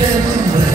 ulembre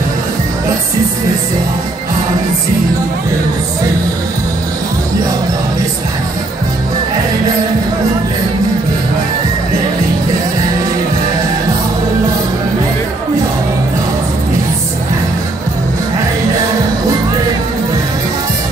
Was ist es ja an sie gesehen Ja, da ist leicht Eine ulembre Der liege Leben allein Ja, das ist ulembre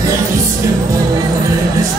Der ist geboren, ist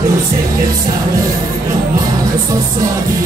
Zeker samen, dan maken we zo sorry.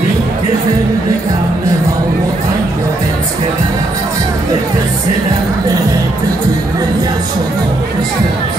Vilket välde karneval och tango älskar Det presidenten hette Turen Jansson och bestämt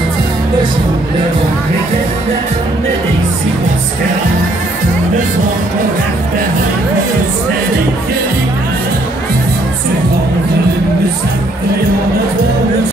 För